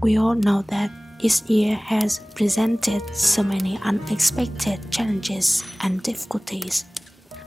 We all know that this year has presented so many unexpected challenges and difficulties.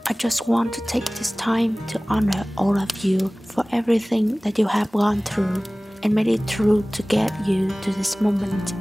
I just want to take this time to honor all of you for everything that you have gone through and made it through to get you to this moment.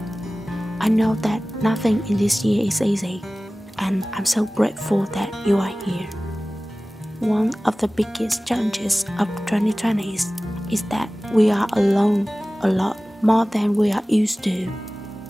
I know that nothing in this year is easy, and I'm so grateful that you are here. One of the biggest challenges of 2020 is that we are alone a lot more than we are used to,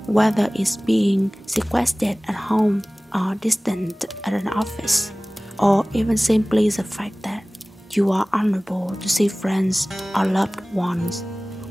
whether it's being sequestered at home or distant at an office, or even simply the fact that you are unable to see friends or loved ones.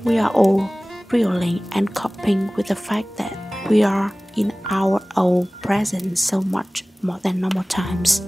We are all reeling and coping with the fact that we are in our own presence so much more than normal times.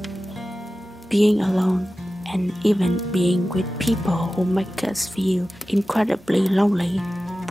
Being alone and even being with people who make us feel incredibly lonely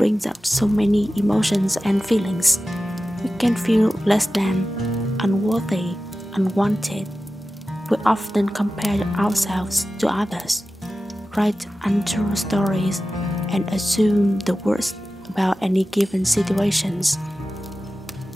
brings up so many emotions and feelings. We can feel less than, unworthy, unwanted. We often compare ourselves to others, write untrue stories, and assume the worst about any given situations.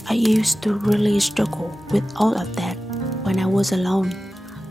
I used to really struggle with all of that when I was alone.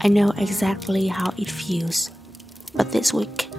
I know exactly how it feels. But this week,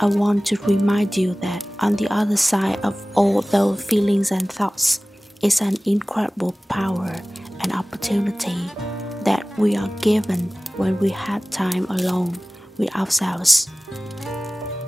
I want to remind you that on the other side of all those feelings and thoughts is an incredible power and opportunity that we are given when we have time alone with ourselves.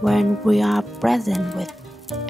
When we are present with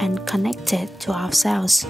and connected to ourselves,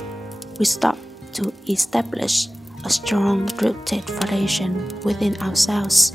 we start to establish a strong rooted foundation within ourselves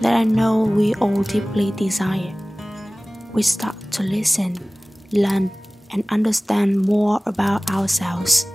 that I know we all deeply desire we start to listen, learn, and understand more about ourselves,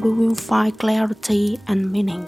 we will find clarity and meaning,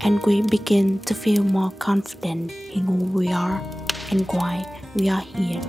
and we begin to feel more confident in who we are and why we are here.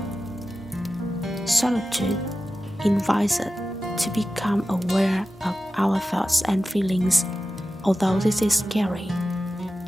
Solitude invites us to become aware of our thoughts and feelings. Although this is scary,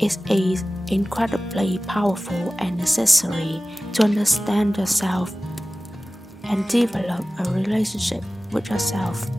it is incredibly powerful and necessary to understand yourself and develop a relationship with yourself.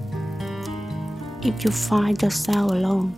If you find yourself alone,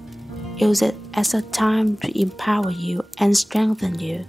use it as a time to empower you and strengthen you,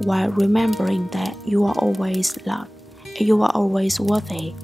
while remembering that you are always loved and you are always worthy,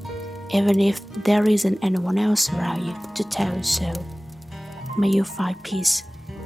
even if there isn't anyone else around you to tell you so. May you find peace,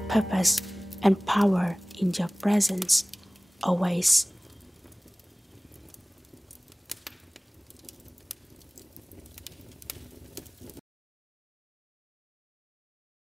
purpose, and power in your presence always.